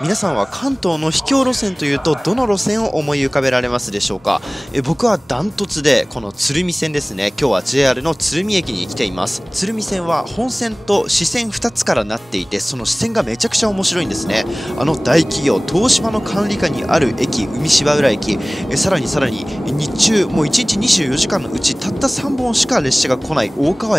皆さんは関東の秘境路線というとどの路線を思い浮かべられますでしょうか？え僕はダントツでこの鶴見線ですね。今日は JR の鶴見駅に来ています。鶴見線は本線と支線2つからなっていてその支線がめちゃくちゃ面白いんですね。あの大企業東芝の管理下にある駅海芝浦駅。えさらにさらに日中もう1日24時間のうちたった3本しか列車が来ない大川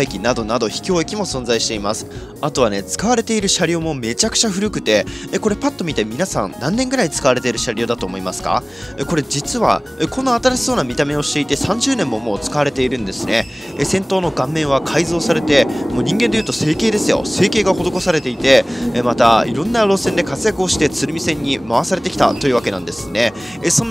駅などなど秘境駅も存在しています。あとはね使われている車両もめちゃくちゃ古くてえこれパッと見て皆さん何年ぐらい使われている車両だと思いますか？これ実はこの新しそうな見た目をしていて30年ももう使われているんですね。先頭の顔面は改造されてもう人間でいうと整形ですよ。整形が施されていてまたいろんな路線で活躍をして鶴見線に回されてきたというわけなんですね。そん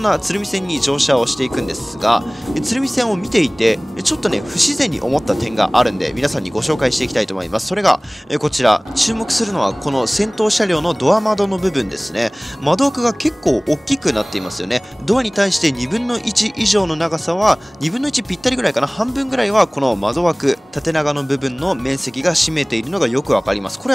な鶴見線に乗車をしていくんですが鶴見線を見ていてちょっとね不自然に思った点があるんで皆さんにご紹介していきたいと思います。それがこちら注目するのはこの先頭車両のドア窓の部分ですね。窓枠が結構大きくなっていますよね。ドアに対して2分の1以上の長さは2分の1ぴったりぐらいかな。半分ぐらいはこの窓枠縦長の部分の面積が占めているのがよくわかります。これ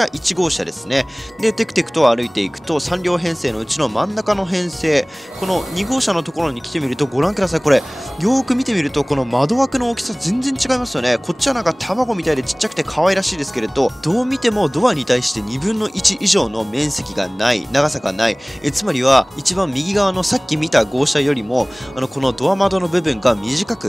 は1号車ですね。でテクテクと歩いていくと3両編成のうちの真ん中の編成。この2号車のところに来てみるとご覧ください。これよーく見てみるとこの窓枠の大きさ全然違いますよね。こっちはなんか卵みたいでちっちゃくて可愛らしいですけれどどう見てもドアに対して2分の1以上の面積がない。長さがない。えつまりは一番右側のさっき見た号車よりもあのこのドア窓の部分が短く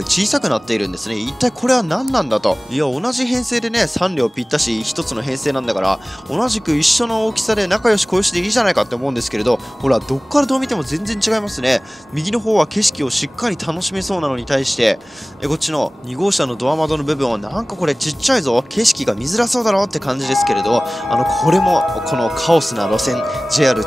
小さくなっているんですね。一体これは何なんだと。いや同じ編成でね3両ぴったし1つの編成なんだから同じく一緒の大きさで仲良し小良しでいいじゃないかって思うんですけれどほらどっからどう見ても全然違いますね。右の方は景色をしっかり楽しめそうなのに対してえこっちの2号車のドア窓の部分はなんかこれちっちゃいぞ。景色が見づらそうだろって感じですけれどあのこれもこのカオスな路線 JR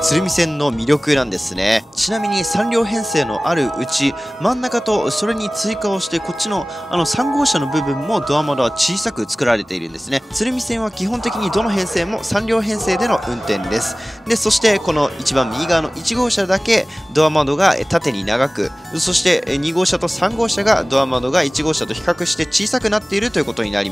鶴見線の魅力なんですね。ちなみに3両編成のあるうち真ん中とそれに追加をしてこっちのあの3号車の部分もドア窓は小さく作られているんですね。鶴見線は基本的にどの編成も3両編成での運転です。でそしてこの一番右側の1号車だけドア窓が縦に長くそして2号車と3号車がドア窓が1号車と比較して小さくなっているということになり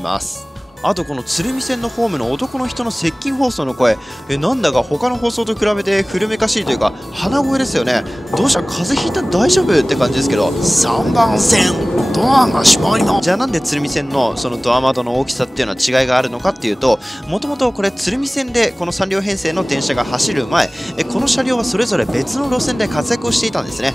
ます。あとこの鶴見線のホームの男の人の接近放送の声。えなんだか他の放送と比べて古めかしいというか鼻声ですよね。どうした？風邪ひいた？大丈夫？って感じですけど。3番線ドアが閉まりまじゃあなんで鶴見線のそのドア窓の大きさっていうのは違いがあるのかっていうともともとこれ鶴見線でこの3両編成の電車が走る前えこの車両はそれぞれ別の路線で活躍をしていたんですね。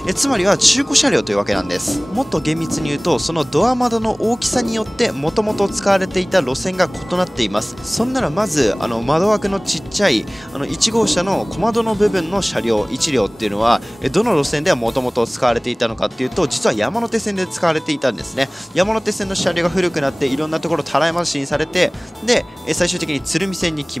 えつまりは中古車両というわけなんです。もっと厳密に言うとそのドア窓の大きさによってもともと使われていた路線が異なっています。そんならまずあの窓枠のちっちゃいあの1号車の小窓の部分の車両1両っていうのはどの路線ではもともと使われていたのかっていうと実は山手線で使われていたんですね。山手線の車両が古くなっていろんなところたらい回しにされてで最終的に鶴見線に来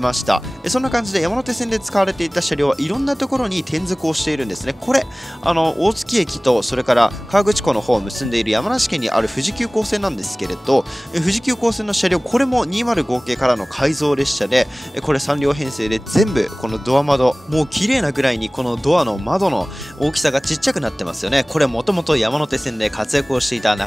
ました。そんな感じで山手線で使われていた車両はいろんなところに転属をしているんですね。これあの大月駅とそれから河口湖の方を結んでいる山梨県にある富士急行線なんですけれど富士急行線の車両これこれも205系からの改造列車でこれ3両編成で全部このドア窓もう綺麗なぐらいにこのドアの窓の大きさがちっちゃくなってますよね。これもともと山手線で活躍をしていた名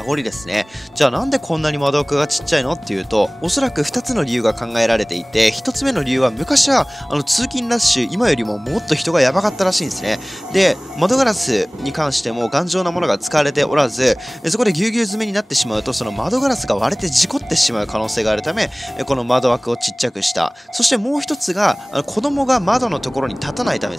残ですね。じゃあなんでこんなに窓枠がちっちゃいのっていうとおそらく2つの理由が考えられていて1つ目の理由は昔はあの通勤ラッシュ今よりももっと人がやばかったらしいんですね。で窓ガラスに関しても頑丈なものが使われておらずそこでぎゅうぎゅう詰めになってしまうとその窓ガラスが割れて事故ってしまう可能性があるためこの窓枠をちっちゃくした。そしてもう一つが子供が窓のところに立たないためで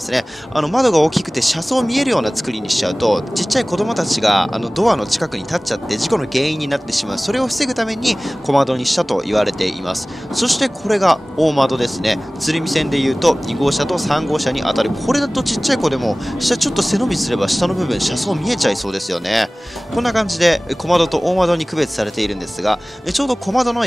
すね。あの窓が大きくて車窓見えるような作りにしちゃうとちっちゃい子供たちがあのドアの近くに立っちゃって事故の原因になってしまう。それを防ぐために小窓にしたと言われています。そしてこれが大窓ですね。鶴見線でいうと2号車と3号車に当たる。これだとちっちゃい子でも下ちょっと背伸びすれば下の部分車窓見えちゃいそうですよね。こんな感じで小窓と大窓に区別されているんですがちょうど小窓の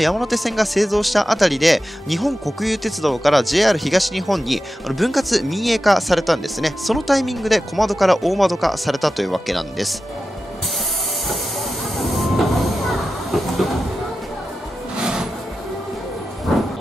山手線が製造したあたりで日本国有鉄道から JR 東日本に分割民営化されたんですね。そのタイミングで小窓から大窓化されたというわけなんです。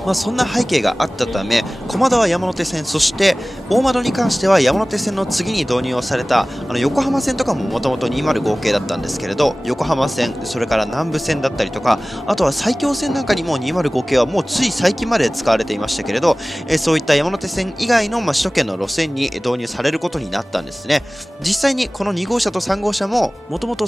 まあ、そんな背景があったため駒田は山手線そして大窓に関しては山手線の次に導入をされたあの横浜線とかももともと205系だったんですけれど横浜線それから南武線だったりとかあとは埼京線なんかにも205系はもうつい最近まで使われていましたけれど、えそういった山手線以外の、まあ、首都圏の路線に導入されることになったんですね。実際にこの2号車と3号車ももともと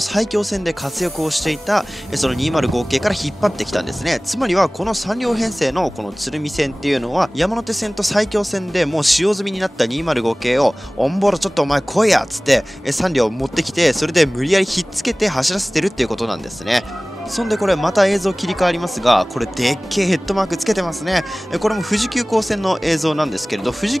埼京線で活躍をしていたその205系から引っ張ってきたんですね。つまりはこの3両編成のこの鶴見線っていうのは山手線と埼京線でもう使用済みになった205系をオンボロちょっとお前来いやっつって3両持ってきてそれで無理やりひっつけて走らせてるっていうことなんですね。そんでこれまた映像切り替わりますがこれでっけえヘッドマークつけてますね。これも富士急行線の映像なんですけれど富士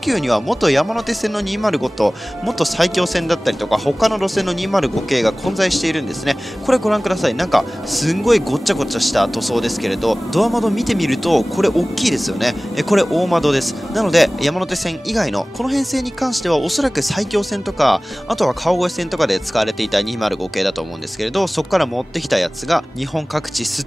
急には元山手線の205と元埼京線だったりとか他の路線の205系が混在しているんですね。これご覧ください。なんかすんごいごっちゃごちゃした塗装ですけれどドア窓見てみるとこれ大きいですよね。これ大窓です。なので山手線以外のこの編成に関してはおそらく埼京線とかあとは川越線とかで使われていた205系だと思うんですけれどそこから持ってきたやつが日本本各地すっ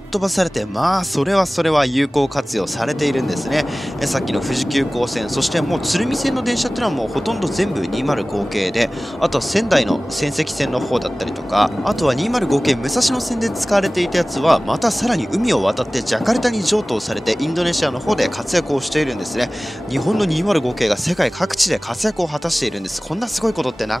飛ばされてまあそれはそれは有効活用されているんですね。えさっきの富士急行線そしてもう鶴見線の電車っていうのはもうほとんど全部205系であとは仙台の仙石線の方だったりとかあとは205系武蔵野線で使われていたやつはまたさらに海を渡ってジャカルタに譲渡されてインドネシアの方で活躍をしているんですね。日本の205系が世界各地で活躍を果たしているんです。こんなすごいことってな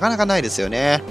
かなかないですよね。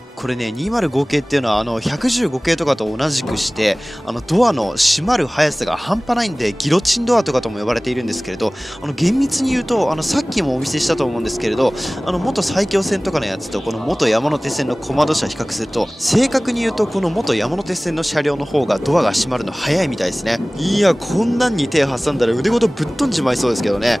これね205系っていうのはあの115系とかと同じくしてあのドアの閉まる速さが半端ないんでギロチンドアとかとも呼ばれているんですけれどあの厳密に言うとあのさっきもお見せしたと思うんですけれどあの元埼京線とかのやつとこの元山手線のコマド車比較すると正確に言うとこの元山手線の車両の方がドアが閉まるの早いみたいですね。いやこんなんに手挟んだら腕ごとぶっ飛んじまいそうですけどね。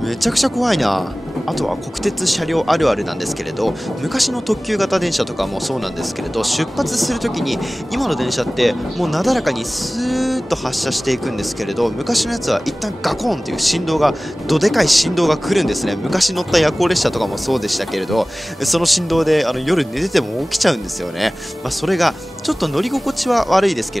めちゃくちゃ怖いな。あとは国鉄車両あるあるなんですけれど昔の特急型電車とかもそうなんですけれど出発するときに今の電車ってもうなだらかにスーッと発車していくんですけれど昔のやつは一旦ガコンっていう振動がどでかい振動が来るんですね。昔乗った夜行列車とかもそうでしたけれどその振動であの夜寝てても起きちゃうんですよね、まあ、それがちょっと乗り心地は悪いですけ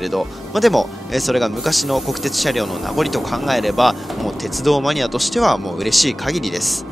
れど、まあ、でもそれが昔の国鉄車両の名残と考えればもう鉄道マニアとしてはもう嬉しい限りです。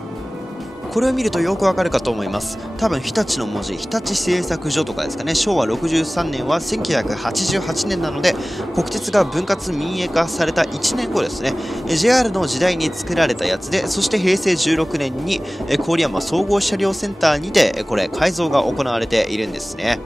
これを見るとよくわかるかと思います。多分日立の文字日立製作所とかですかね。昭和63年は1988年なので国鉄が分割民営化された1年後ですね。JR の時代に作られたやつでそして平成16年に郡山総合車両センターにてこれ改造が行われているんですね。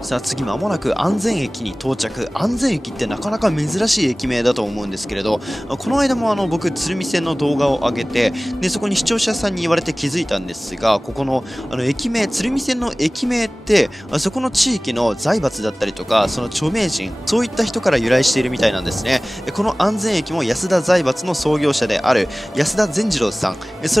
さあ次まもなく安全駅に到着。安全駅ってなかなか珍しい駅名だと思うんですけれどこの間もあの僕鶴見線の動画を上げてでそこに視聴者さんに言われて気づいたんですがここのあの駅名鶴見線の駅名ってそこの地域の財閥だったりとかその著名人そういった人から由来しているみたいなんですね。この安全駅も安田財閥の創業者である安田善次郎さん。そ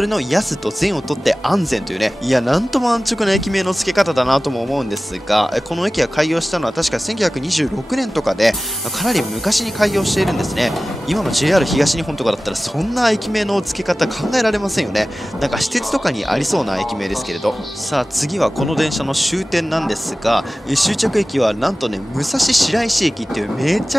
れの安と善を取って安全というねいやなんとも安直な駅名の付け方だなとも思うんですがこの駅が開業したのは確か1926年とかでかなり昔に開業しているんですね。今の JR 東日本とかだったらそんな駅名の付け方考えられませんよね。なんか私鉄とかにありそうな駅名ですけれど。さあ次はこの電車の終点なんですが終着駅はなんとね武蔵白石駅っていうめち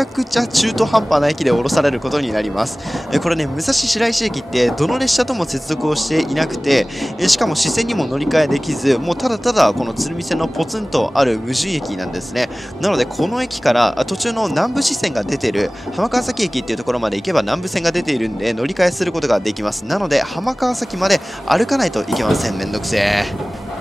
ゃくちゃ中途半端な駅で降ろされることになります。これね武蔵白石駅ってどの列車とも接続をしていなくてしかも支線にも乗り換えできずもうただただこの鶴見線のポツンとある無人駅なんですね。なのでこの駅から途中の南部支線が出てる浜川崎駅っていうところまで行けば南部線が出ているんで乗り換えすることができます。なので浜川崎まで歩かないといけません。めんどくせえ。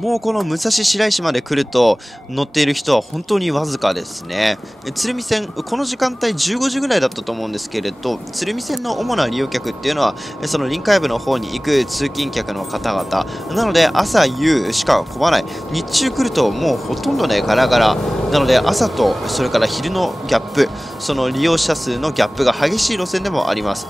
もうこの武蔵白石まで来ると乗っている人は本当にわずかですね。鶴見線この時間帯15時ぐらいだったと思うんですけれど鶴見線の主な利用客っていうのはその臨海部の方に行く通勤客の方々。なので朝夕しか混まない。日中来るともうほとんどねガラガラ。なので朝とそれから昼のギャップその利用者数のギャップが激しい路線でもあります。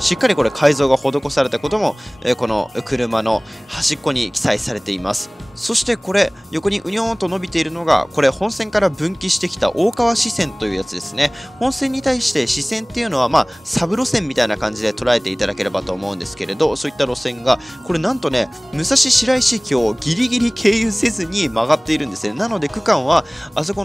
しっかりこれ改造が施されたこともこの車の端っこに記載されています。そしてこれ横にうにょーんと伸びているのがこれ本線から分岐してきた大川支線というやつですね。本線に対して支線っていうのはまあサブ路線みたいな感じで捉えていただければと思うんですけれどそういった路線がこれなんとね武蔵白石駅をギリギリ経由せずに曲がっているんですね。なので区間はあそこ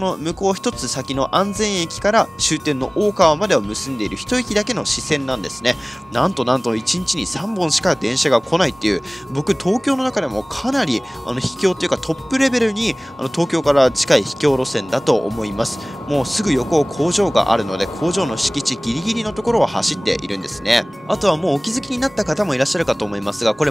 の向こう一つ先の安全駅から終点の大川までを結んでいる一駅だけの支線なんですね。なんとなんと1日に3本しか電車が来ないっていう僕東京の中でもかなりあの秘境というかトップレベルにあの東京から近い秘境路線だと思います。もうすぐ横を工場があるので工場の敷地ギリギリのところを走っているんですね。あとはもうお気づきになった方もいらっしゃるかと思いますがこれ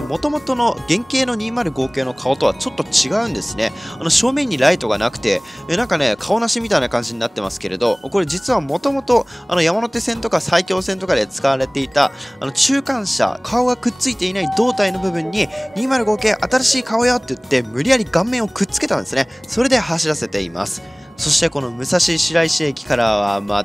元々の原型の205系の顔とはちょっと違うんですね。あの正面にライトがなくてえなんかね顔なしみたいな感じになってますけれどこれ実はもともと山手線とか埼京線とかで使われていたあの中間車顔がくっついていない胴体の部分に205系新しい顔よって言って無理やり顔面をくっつけたんですね。それで走らせています。そしてこの武蔵白石駅からはま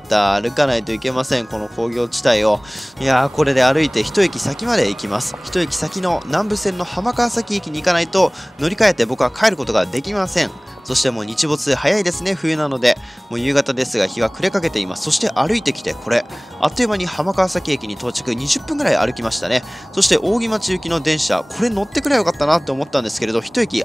た歩かないといけません。この工業地帯を。いやーこれで歩いて一駅先まで行きます。一駅先の南武線の浜川崎駅に行かないと乗り換えて僕は帰ることができません。そしてもう日没早いですね、冬なので、もう夕方ですが日は暮れかけています。そして歩いてきて、これ、あっという間に浜川崎駅に到着、20分ぐらい歩きましたね。そして扇町行きの電車、これ乗ってくればよかったなって思ったんですけれど、一駅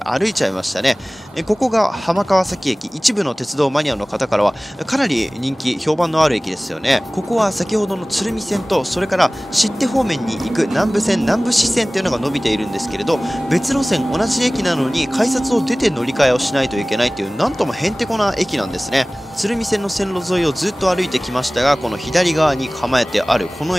歩いちゃいましたね。えここが浜川崎駅、一部の鉄道マニアの方からは、かなり人気、評判のある駅ですよね。ここは先ほどの鶴見線と、それから知って方面に行く南武線、南武支線っていうのが伸びているんですけれど、別路線、同じ駅なのに改札を出て乗り換えをしないといけないっていう、なんともへんてこな駅なんですね。鶴見線の線路沿いをずっと歩いてきましたが、この左側に構えてあるこの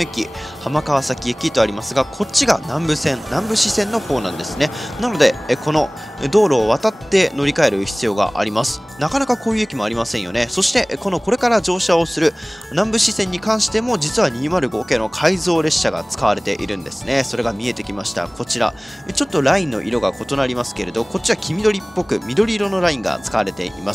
駅、浜川崎駅とありますが、こっちが南武線、南武支線の方なんですね。なので、えこの道路を渡って乗り換える必要があります。なかなかこういう駅もありませんよね。そして、このこれから乗車をする南武支線に関しても、実は205系の改造列車が使われているんですね。それが見えてきました。こちら。ちょっとラインの色が異なりますけれど、こっちは黄緑っぽく緑色のラインが使われていま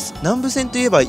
す南武線といえば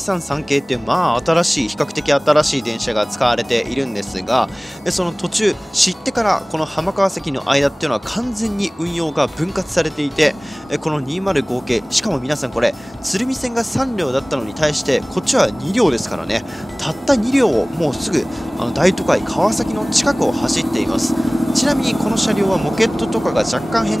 E233 系ってまあ新しい比較的新しい電車が使われているんですがその途中知ってからこの浜川崎の間っていうのは完全に運用が分割されていてこの205系しかも皆さんこれ鶴見線が3両だったのに対してこっちは2両ですからね。たった2両をもうすぐあの大都会川崎の近くを走っています。ちなみにこの車両はモケットとかが若干変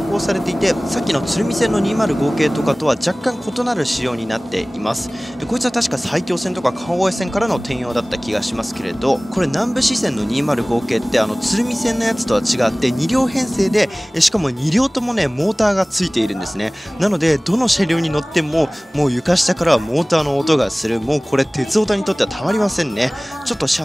更されていてさっきの鶴見線の205系とかとは若干異なる仕様になっています。こいつは確か埼京線とか川越線からの転用だった気がしますけれどこれ南部支線の205系ってあの鶴見線のやつとは違って2両編成でしかも2両ともねモーターがついているんですね。なのでどの車両に乗ってももう床下からはモーターの音がする。もうこれ鉄オタにとってはたまりませんね。ちょっと車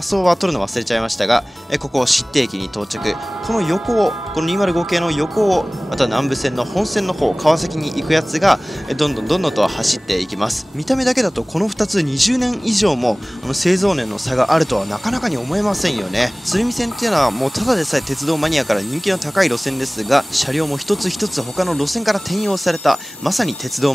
窓は撮るの忘れちゃいましたがここ知定駅に到着。この横をこの205系の横をまた南武線の本線の方川崎に行くやつがどんどんどんどんと走っていきます。見た目だけだとこの2つ20年以上もあの製造年の差があるとはなかなかに思えませんよね。鶴見線っていうのはもうただでさえ鉄道マニアから人気の高い路線ですが車両も一つ一つ他の路線から転用されたまさに鉄道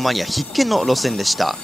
マニア必見の路線でした。